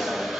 Amen.